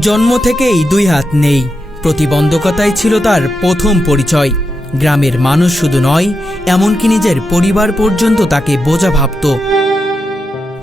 জন্ম থেকেই দুই হাত নেই। প্রতিবন্ধকতাই ছিল তার প্রথম পরিচয়। গ্রামের মানুষ শুধু নয়, এমনকি নিজের পরিবার পর্যন্ত তাকে বোঝা ভাবত।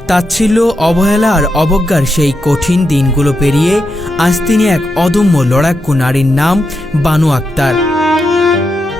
তাচ্ছিল্য অবহেলা আর অবজ্ঞার সেই কঠিন দিনগুলো পেরিয়ে আজ তিনি এক অদম্য লড়াক্কু নারীর নাম বানু আক্তার।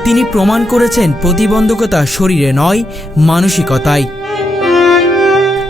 তিনি প্রমাণ করেছেন প্রতিবন্ধকতা শরীরে নয়, মানসিকতায়।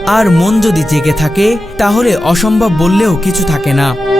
আর মন যদি জেগে থাকে, তাহলে অসম্ভব বললেও কিছু থাকে না।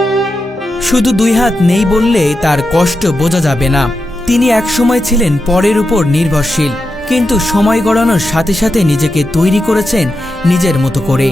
শুধু দুই হাত নেই বললে তার কষ্ট বোঝা যাবে না। তিনি একসময় ছিলেন পরের উপর নির্ভরশীল, কিন্তু সময় গড়ানোর সাথে সাথে নিজেকে তৈরি করেছেন নিজের মতো করে।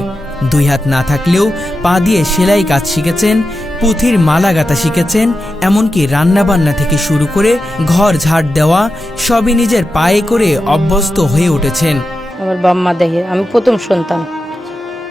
দুই হাত না থাকলেও পা দিয়ে সেলাই কাজ শিখেছেন, পুঁথির মালা গাঁথা শিখেছেন, এমনকি রান্নাবান্না থেকে শুরু করে ঘর ঝাড় দেওয়া সবই নিজের পায়ে করে অভ্যস্ত হয়ে উঠেছেন। আমার বাম্মা দেখে আমি প্রথম সন্তান,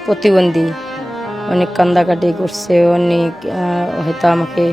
প্রতিবন্ধী। অনেক কান্দাকাটি করছে অনেক হয়তো আমাকে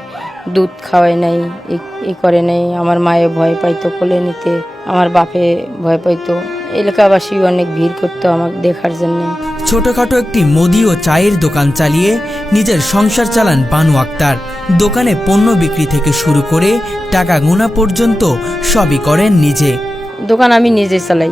দুধ খাওয়ায় নাই ই- করে নাই আমার মায়ে ভয় পাইতো কোলে নিতে আমার বাপে ভয় পাইতো। এলাকাবাসী অনেক ভিড় করতো আমাকে দেখার জন্যে। ছোটখাটো একটি মুদি ও চায়ের দোকান চালিয়ে নিজের সংসার চালান বানু আক্তার। দোকানে পণ্য বিক্রি থেকে শুরু করে টাকা গোনা পর্যন্ত সবই করেন নিজে। দোকান আমি নিজে চালাই।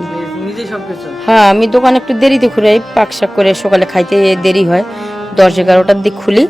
হ্যাঁ আমি দোকান একটু দেরিতে খুলাই পাক শাক করে সকালে খাইতে দেরি হয়। দশ এগারোটার দিক খুলি।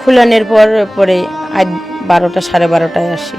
খুলানোর পর পরে আজ বারোটা সাড়ে বারোটায় আসি।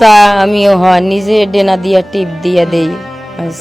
চা আমিও হয় নিজে ডেনা দিয়া টিপ দিয়া দেই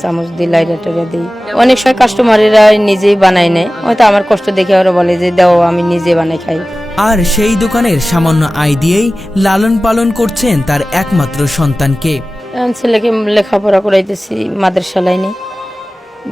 চামচ দিয়ে লাইরা টাইরা দিই। অনেক সময় কাস্টমারেরা নিজেই বানায় নেয়। হয়তো আমার কষ্ট দেখে ওরা বলে যে দাও আমি নিজে বানাই খাই। আর সেই দোকানের সামান্য আয় দিয়েই লালন পালন করছেন তার একমাত্র সন্তানকে। ছেলেকে লেখাপড়া করাইতেছি মাদ্রাসা লাইনে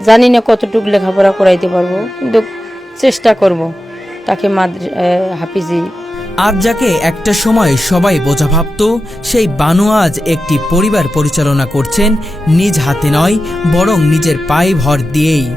জানি না কতটুকু লেখাপড়া করাইতে পারব কিন্তু চেষ্টা করব। তাকে হাফিজি। আজ যাকে একটা সময় সবাই বোঝা ভাবত সেই বানু আজ একটি পরিবার পরিচালনা করছেন নিজ হাতে নয় বরং নিজের পায়ে ভর দিয়েই।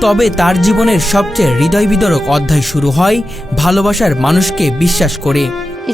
তবে তার জীবনের সবচেয়ে হৃদয় বিদরক অধ্যায় শুরু হয় ভালোবাসার মানুষকে বিশ্বাস করে।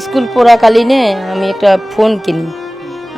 স্কুল পড়াকালীনে আমি একটা ফোন কিনি।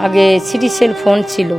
আগে সিটি সেল ফোন ছিল।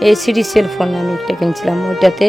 এই সিটি সেল ফোন আমি একটা কিনছিলাম। ওইটাতে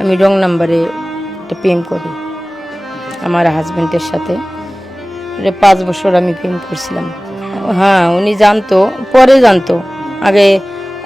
আমি রং নাম্বারে একটা প্রেম করি। আমার হাজব্যান্ডের সাথে। পাঁচ বছর আমি প্রেম করছিলাম। হ্যাঁ উনি জানতো পরে জানতো। আগে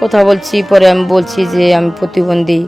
কথা বলছি পরে আমি বলছি যে আমি প্রতিবন্ধী।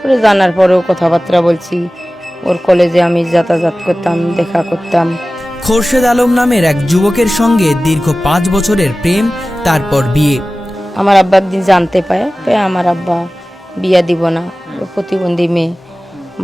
পরে জানার পরেও কথাবার্তা বলছি। ওর কলেজে আমি যাতায়াত করতাম দেখা করতাম। খোরশেদ আলম নামের এক যুবকের সঙ্গে দীর্ঘ পাঁচ বছরের প্রেম তারপর বিয়ে। আমার আব্বা একদিন জানতে পায় পায় আমার আব্বা বিয়া দিব না। প্রতিবন্ধী মেয়ে।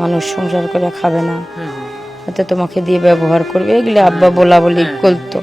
মানুষ সংসার করে খাবে না। হয়তো তোমাকে দিয়ে ব্যবহার করবে। এগুলো আব্বা বলা বলি করতো।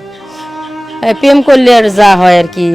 প্রেম করলে আর যা হয় আর কি।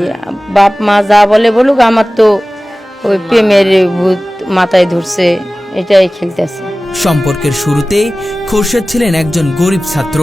বাপ মা যা বলে বলুক আমার তো ওই প্রেমের ভূত মাথায় ধরছে এটাই খেলতেছে। সম্পর্কের শুরুতে খোরশেদ ছিলেন একজন গরিব ছাত্র।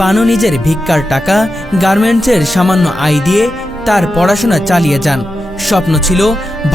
বানু নিজের ভিক্ষার টাকা গার্মেন্টসের সামান্য আয় দিয়ে তার পড়াশোনা চালিয়ে যান। স্বপ্ন ছিল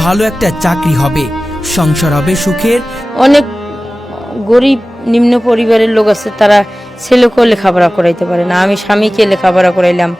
ভালো একটা চাকরি হবে সংসার হবে সুখের। অনেক গরিব নিম্ন পরিবারের লোক আছে তারা ছেলেকেও লেখাপড়া করাইতে পারে না। আমি স্বামীকে লেখাপড়া করাইলাম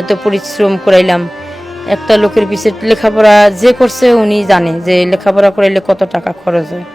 এত পরিশ্রম করাইলাম। একটা লোকের পিছে লেখাপড়া যে করছে উনি জানে যে লেখাপড়া করাইলে কত টাকা খরচ হয়।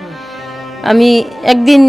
আমি একদিন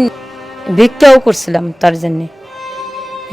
ভিক্ষাও করছিলাম তার জন্যে।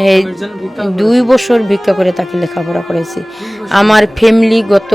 এই দুই বছর ভিক্ষা করে তাকে লেখাপড়া করাইছি। আমার ফ্যামিলিগত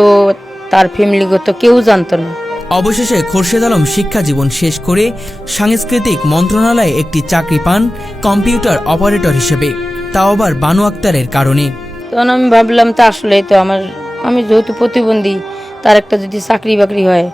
তার ফ্যামিলিগত কেউ জানতো না। অবশেষে খোরশেদ আলম শিক্ষা জীবন শেষ করে সাংস্কৃতিক মন্ত্রণালয়ে একটি চাকরি পান কম্পিউটার অপারেটর হিসেবে। তাও আবার বানু আক্তারের কারণে। তখন আমি ভাবলাম, তা আসলে তো আমার, আমি যেহেতু প্রতিবন্ধী, তার একটা যদি চাকরি বাকরি হয়,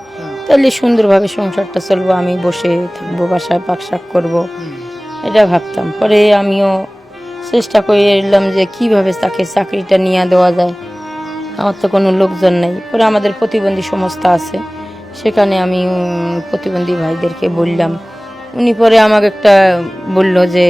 তাহলে সুন্দরভাবে সংসারটা চলবো, আমি বসে থাকব, বাসায় পাক শাক করব। এটা ভাবতাম। পরে আমিও চেষ্টা করে এলাম যে কীভাবে তাকে চাকরিটা নিয়ে দেওয়া যায়। আমার তো কোনো লোকজন নেই। পরে আমাদের প্রতিবন্ধী সংস্থা আছে। সেখানে আমি প্রতিবন্ধী ভাইদেরকে বললাম। উনি পরে আমাকে একটা বলল যে,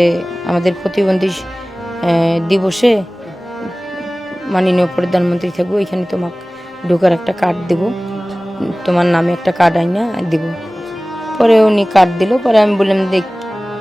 আমাদের প্রতিবন্ধী দিবসে মাননীয় প্রধানমন্ত্রী থাকব ওইখানে তোমাকে ঢোকার একটা কার্ড দেবো। তোমার নামে একটা কার্ড আইনা দিব। পরে উনি কার্ড দিল, পরে আমি বললাম, দেখ,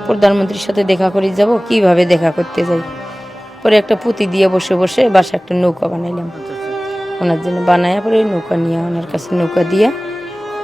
প্রধানমন্ত্রীর সাথে দেখা করে যাব, কীভাবে দেখা করতে যাই? পরে একটা পুঁতি দিয়ে বসে বসে বাসা একটা নৌকা বানাইলাম। ওনার জন্য বানায় পরে নৌকা নিয়ে, ওনার কাছে নৌকা দিয়া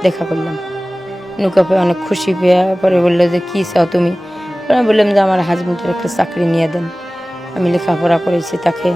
দেখা করলাম। নৌকা পেয়ে অনেক খুশি পেয়ে পরে বলল যে, কী চাও তুমি? আমি বললাম যে, আমার হাজবেন্ডের একটা চাকরি নিয়ে দেন। আমি লেখাপড়া করেছি তাকে।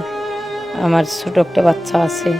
আমার ছোট একটা বাচ্চা আছে।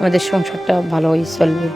আমাদের সংসারটা ভালোই চলবে।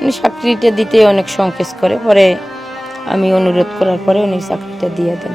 উনি চাকরিটা দিতে অনেক সংকেচ করে। পরে আমি অনুরোধ করার পরে উনি চাকরিটা দিয়ে দেন।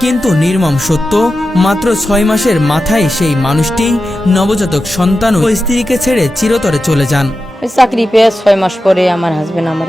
কিন্তু নির্মম সত্য, মাত্র ছয় মাসের মাথায় সেই মানুষটি নবজাতক সন্তান ও স্ত্রীকে ছেড়ে চিরতরে চলে যান। চাকরি পেয়ে ছয় মাস পরে আমার হাজবেন্ড আমার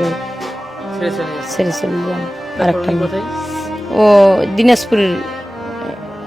ছেড়ে চলে যান আর একটা। ও দিনাজপুরের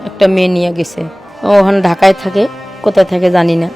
একটা মেয়ে নিয়ে গেছে। ও ওখানে ঢাকায় থাকে কোথায় থাকে জানি না।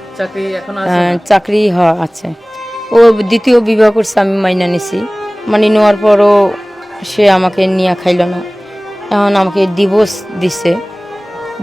চাকরি হওয়া আছে। ও দ্বিতীয় বিবাহ করছে আমি মাইনা নিছি। মানে নেওয়ার পরও সে আমাকে নিয়ে খাইল না। এখন আমাকে ডিভোর্স দিছে।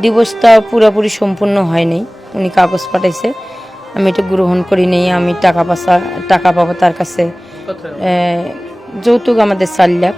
ডিভোর্সটা পুরোপুরি সম্পূর্ণ হয়নি উনি কাগজ পাঠাইছে। আমি এটা গ্রহণ করি নেই আমি টাকা পয়সা টাকা পাবো তার কাছে। যৌতুক আমাদের চার লাখ।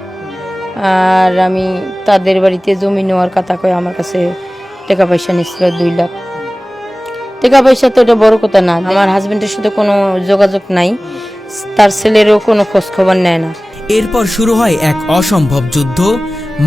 আর আমি তাদের বাড়িতে জমি নেওয়ার কথা কয়ে আমার কাছে টাকা পয়সা নিচ্ছিল দুই লাখ। টাকা পয়সা তো এটা বড় কথা না আমার হাজবেন্ডের সাথে কোনো যোগাযোগ নাই তার ছেলেরও কোনো খোঁজ খবর নেয় না। এরপর শুরু হয় এক অসম্ভব যুদ্ধ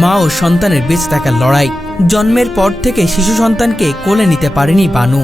মা ও সন্তানের বেঁচে থাকার লড়াই। জন্মের পর থেকে শিশু সন্তানকে কোলে নিতে পারেনি বানু।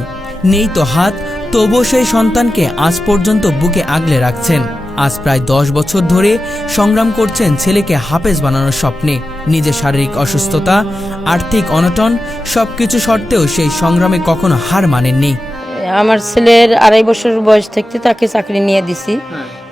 নেই তো হাত তবুও সেই সন্তানকে আজ পর্যন্ত বুকে আগলে রাখছেন। আজ প্রায় দশ বছর ধরে সংগ্রাম করছেন ছেলেকে হাফেজ বানানোর স্বপ্নে। নিজের শারীরিক অসুস্থতা আর্থিক অনটন সবকিছু সত্ত্বেও সেই সংগ্রামে কখনো হার মানেননি। আমার ছেলের আড়াই বছর বয়স থেকে তাকে চাকরি নিয়ে দিছি।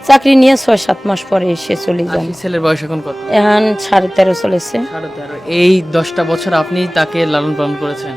চাকরি নিয়ে ছয় সাত মাস পরে সে চলে যান ছেলের বয়স এখন কত? এখন সাড়ে তেরো চলেছে। এই দশটা বছর আপনি তাকে লালন পালন করেছেন?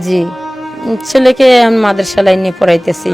জি। ছেলেকে আমি মাদ্রাসা লাইনে পড়াইতেছি।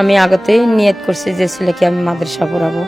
আমি আগতে নিয়ত করছি যে ছেলেকে আমি মাদ্রাসা পড়াবো।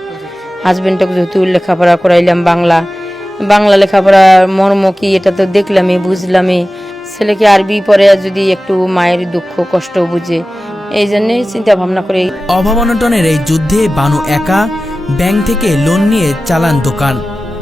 হাজবেন্ডকে যেহেতু লেখাপড়া করাইলাম বাংলা বাংলা লেখাপড়ার মর্ম কি এটা তো দেখলামই, বুঝলামই। ছেলেকে আরবি পরে যদি একটু মায়ের দুঃখ, কষ্ট বুঝে, এই জন্যই চিন্তা ভাবনা করে। অভাব অনটনের এই যুদ্ধে বানু একা ব্যাংক থেকে লোন নিয়ে চালান দোকান।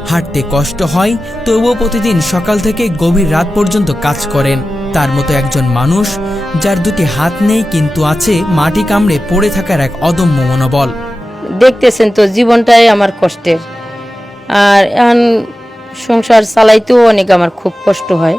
হাঁটতে কষ্ট হয়, তবুও প্রতিদিন সকাল থেকে গভীর রাত পর্যন্ত কাজ করেন। তার মতো একজন মানুষ যার দুটি হাত নেই কিন্তু আছে মাটি কামড়ে পড়ে থাকার এক অদম্য মনোবল। দেখতেছেন তো, জীবনটাই আমার কষ্টের। আর এখন সংসার চালাইতেও অনেক আমার খুব কষ্ট হয়।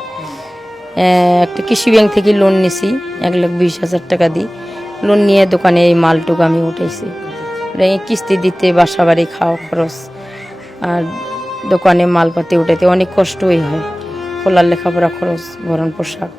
একটা কৃষি ব্যাংক থেকে লোন নিছি, এক লাখ বিশ হাজার টাকা দিই লোন নিয়ে দোকানে এই মালটুকু আমি উঠেছি এই কিস্তি দিতে বাসা বাড়ি খাওয়া খরচ, আর দোকানে মালপাতি উঠাইতে অনেক কষ্টই হয়। খোলার লেখাপড়া খরচ, ভরণ পোশাক।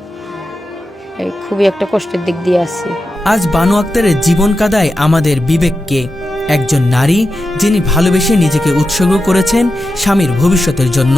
খুবই একটা কষ্টের দিক দিয়ে আছি। আজ বানু আক্তারের জীবন কাদায় আমাদের বিবেককে একজন নারী যিনি ভালোবেসে নিজেকে উৎসর্গ করেছেন স্বামীর ভবিষ্যতের জন্য।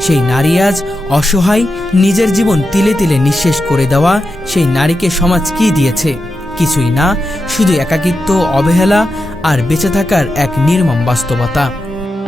সেই নারী আজ অসহায় নিজের জীবন তিলে তিলে নিঃশেষ করে দেওয়া সেই নারীকে সমাজ কি দিয়েছে? কিছুই না শুধু একাকিত্ব অবহেলা আর বেঁচে থাকার এক নির্মম বাস্তবতা।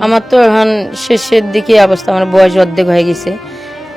আমার তো এখন শেষের দিকে অবস্থা আমার বয়স অর্ধেক হয়ে গেছে।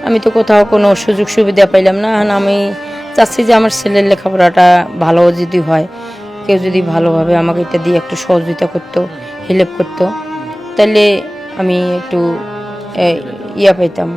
আমি তো কোথাও কোনো সুযোগ সুবিধা পাইলাম না এখন আমি চাচ্ছি যে আমার ছেলের লেখাপড়াটা ভালো যদি হয় কেউ যদি ভালোভাবে আমাকে এটা দিয়ে একটু সহযোগিতা করতো হেল্প করতো তাহলে আমি একটু ইয়া পাইতাম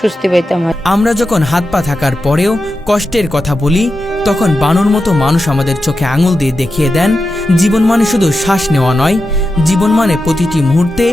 সুস্থি পাইতাম। আমরা যখন হাত পা থাকার পরেও কষ্টের কথা বলি তখন বানুর মতো মানুষ আমাদের চোখে আঙুল দিয়ে দেখিয়ে দেন জীবন মানে শুধু শ্বাস নেওয়া নয় জীবন মানে প্রতিটি মুহূর্তে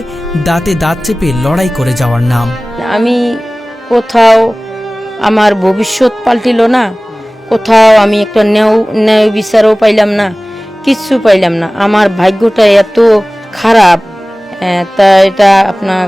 দাঁতে দাঁত চেপে লড়াই করে যাওয়ার নাম। আমি কোথাও আমার ভবিষ্যৎ পাল্টিল না। কোথাও আমি একটা ন্যায় ন্যায় বিচারও পাইলাম না, কিচ্ছু পাইলাম না। আমার ভাগ্যটা এত খারাপ তা এটা আপনার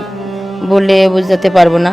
বলে বোঝাতে পারব না।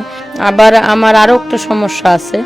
আবার আমার আরও একটা সমস্যা আছে,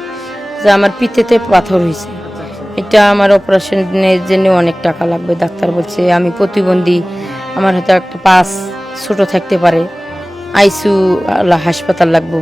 যে আমার পিঠেতে পাথর হয়েছে এটা আমার অপারেশনের জন্য অনেক টাকা লাগবে। ডাক্তার বলছে, আমি প্রতিবন্ধী, আমার হয়তো একটা পাস ছোট থাকতে পারে। আইসু হাসপাতাল লাগবো।